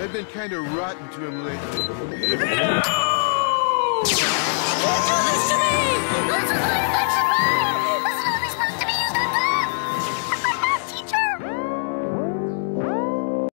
I've been kind of rotten to him lately.